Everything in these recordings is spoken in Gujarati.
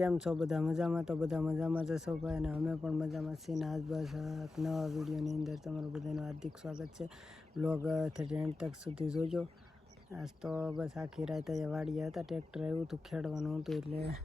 કેમ છો બધા મજામાં? તો બધા મજામાં જશો ભાઈ, અને અમે પણ મજામાં છીએ. ને આજ બસ નવા વિડીયોની અંદર તમારું બધાનું હાર્દિક સ્વાગત છે. બ્લોગ થર્ટી એન્ડ તક સુધી જોજો. આજ તો બસ આખી રાત અહીંયા વાડીએ હતા. ટ્રેક્ટર આવ્યું હતું, ખેડવાનું હતું એટલે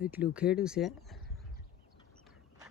એટલું ખેડ્યું છે.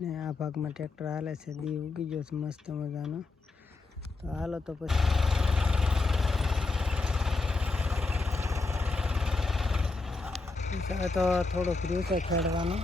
ને આ ભાગમાં ટ્રેક્ટર હાલે છે. દી ઉગી ગયો છે, મસ્ત મજાનો. તો હાલો તો પછી. હવે તો થોડોક રહ્યું છે ખેડવાનું.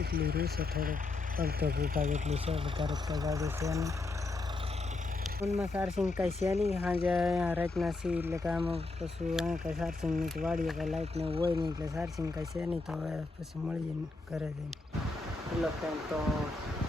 એટલું રહ્યું છે થોડુંક. પગતો ભૂકા જેટલું છે વધારે ગાડી છે નહીં. ફોનમાં ચાર્જિંગ કાંઈ છે નહીં. સાંજે અહીંયા રાતના સી એટલે કે આમાં પછી અહીંયા કાંઈ નહીં. વાડીએ કાંઈ લાઈટ ને હોય નહીં, એટલે ચાર્જિંગ કાંઈ છે નહીં. તો હવે પછી મળીએ ઘરે જઈને. એટલો ટાઈમ તો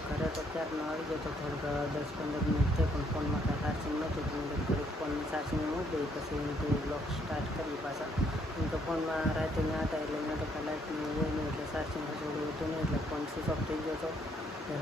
ઘરે તો ક્યારનો આવી ગયો તો થોડુંક દસ પંદર મિનિટ થઈ પણ ફોનમાં કાંઈ ચાર્જિંગ નહોતું. થોડુંક ફોનની ચાર્જિંગ મૂકી પછી એનું બ્લોક સ્ટાર્ટ કરી પાછા. એમ તો ફોનમાં રાતે ત્યાં હતા એટલે ત્યાં તો કાંઈ લાઇટનું હોય નહીં એટલે સાચીમાં થોડું હતું નહીં, એટલે ફોન સ્વિચ ઓફ થઈ ગયો હતો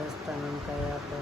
રસ્તાનું કાંઈ આપણે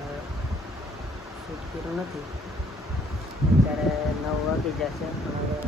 શૂટ કર્યું નથી. અત્યારે નવ વાગી જશે, હવે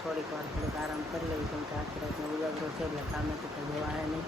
થોડીક વાર થોડીક આરામ કરી લઈએ, કેમ કે આખી રાતનો ઉજાગરો છે એટલે કામે તો કંઈ જવા નહીં.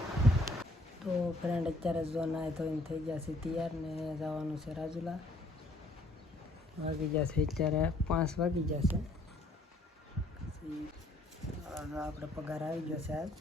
તો ફ્રેન્ડ અત્યારે જો નાય ધોઈને થઈ જશે તૈયાર ને જવાનું છે રાજુલા. વાગી જશે અત્યારે પાંચ વાગી જશે. હવે આપણે પગાર આવી ગયો છે આજ.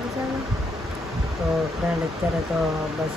મજામાં? તો ફ્રેન્ડ અત્યારે તો બસ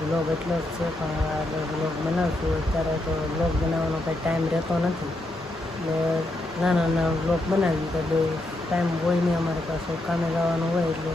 વ્લોગ એટલો જ છે પણ આપણે વ્લોગ બનાવશું અત્યારે તો વ્લોગ બનાવવાનો કંઈ ટાઈમ રહેતો નથી. એટલે નાના નાના વ્લોગ બનાવી તો બે ટાઈમ હોય નહીં અમારે પાસે કામે જવાનું હોય એટલે.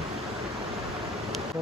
તો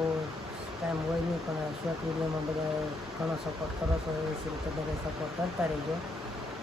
ટાઈમ હોય નહીં પણ શોર્ટ વિડીયોમાં બધા ઘણો સપોર્ટ કરો છો એ રીતે બધા સપોર્ટ કરતા રહીજો.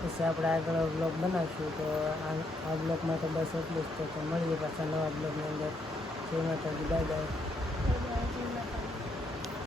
પછી આપણે આગળ બ્લોગ બનાવશું, તો આ બ્લોગમાં તો બસ એટલું જ. તો મળીએ પાછા નવા બ્લોગની અંદર. જેમાં તો બાય બાય